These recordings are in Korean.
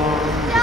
Thank.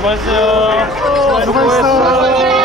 수고했어요. 수고했어. 외유빈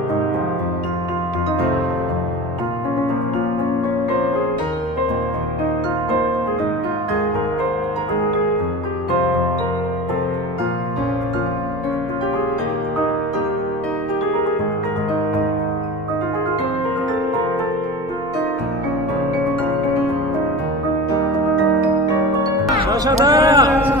마샤다.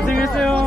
고생했어요.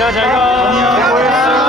아니야, 잘 가. 수고했어.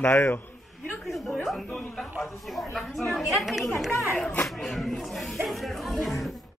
나예요. 미라클이 너요? 미라클이 간다.